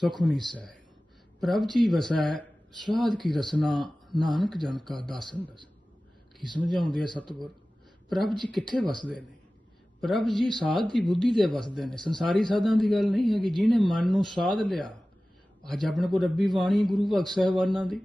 ਸੁਖਮਨੀ ਨਿਸੈ ਪ੍ਰਭ ਜੀ ਵਸੈ ਸਵਾਦ ਕੀ ਰਸਨਾ, ਨਾਨਕ ਜਨ ਕਾ ਦਾਸਨ ਦਸ ਕੀ ਸਮਝਾਉਂਦੇ ਆ ਸਤਿਗੁਰ? ਪ੍ਰਭ ਜੀ ਕਿੱਥੇ ਵਸਦੇ ਨੇ? ਪ੍ਰਭ ਜੀ ਸਾਧ ਦੀ ਬੁੱਧੀ ਤੇ ਵਸਦੇ ਨੇ। ਸੰਸਾਰੀ ਸਾਧਾਂ ਦੀ ਗੱਲ ਨਹੀਂ ਹੈਗੀ। ਜਿਹਨੇ ਮਨ ਨੂੰ ਸਾਧ ਲਿਆ, ਅੱਜ ਆਪਣੇ ਕੋਲ ਰੱਬੀ ਬਾਣੀ, ਗੁਰੂ ਭਗਤ ਸਾਹਿਬਾਨਾਂ ਦੀ।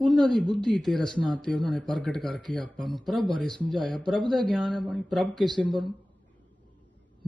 ਉਹਨਾਂ ਦੀ ਬੁੱਧੀ ਤੇ ਰਸਨਾ ਤੇ ਉਹਨਾਂ ਨੇ ਪ੍ਰਗਟ ਕਰਕੇ ਆਪਾਂ ਨੂੰ ਪ੍ਰਭ ਬਾਰੇ ਸਮਝਾਇਆ। ਪ੍ਰਭ ਦਾ ਗਿਆਨ ਹੈ ਬਾਣੀ। ਪ੍ਰਭ ਕੇ ਸਿਮਰਨ।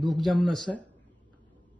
ਦੁਖ ਜਮ ਨਸੈ।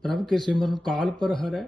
ਪ੍ਰਭ ਕੇ ਸਿਮਰਨ ਕਾਲ ਪਰ ਹੈ ਇਹ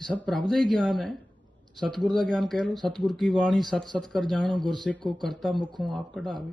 ਸਭ ਪ੍ਰਭ ਦਾ ਹੀ ਗਿਆਨ ਹੈ। ਸਤਿਗੁਰ ਦਾ ਗਿਆਨ ਕਹਿ ਲਓ, ਸਤਿਗੁਰ ਕੀ ਬਾਣੀ, ਸਤ ਸਤ ਕਰ ਜਾਣੋ ਗੁਰਸਿੱਖੋ ਕਰਤਾ ਮੁਖੋਂ ਆਪ ਕਢਾਵੇ।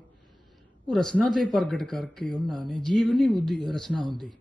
ਉਹ ਰਸਨਾ ਤੇ ਪ੍ਰਗਟ ਕਰਕੇ ਉਹਨਾਂ ਨੇ ਜੀਵ ਨਹੀਂ ਬੁੱਧੀ, ਰਸਨਾ ਹੁੰਦੀ,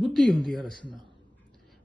ਬੁੱਧੀ ਹੁੰਦੀ ਹੈ ਰਸਨਾ।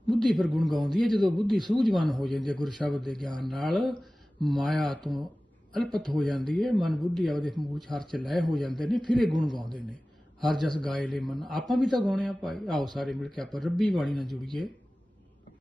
ਬੁੱਧੀ ਫਿਰ ਗੁਣ ਗਾਉਂਦੀ ਹੈ, ਜਦੋਂ ਬੁੱਧੀ ਸੂਝਵਾਨ ਹੋ ਜਾਂਦੀ ਹੈ ਗੁਰ ਸ਼ਬਦ ਦੇ ਗਿਆਨ ਨਾਲ, ਮਾਇਆ ਤੋਂ ਅਲਪਤ ਹੋ ਜਾਂਦੀ ਹੈ, ਮਨ ਬੁੱਧੀ ਆਪਦੇ ਮੂਲ ਚ ਹਰ ਚ ਲੈ ਹੋ ਜਾਂਦੇ ਨੇ, ਫਿਰ ਇਹ ਗੁਣ ਗਾਉਂਦੇ ਨੇ। ਹਰ ਜਸ ਗਾਏ ਲੈ ਮਨ। ਆਪਾਂ ਵੀ ਤਾਂ ਗਾਉਣੇ ਆ ਭਾਈ। ਆਓ ਸਾਰੇ ਮਿਲ ਕੇ ਆਪਾਂ ਰੱਬੀ ਬਾਣੀ ਨਾਲ ਜੁੜੀਏ।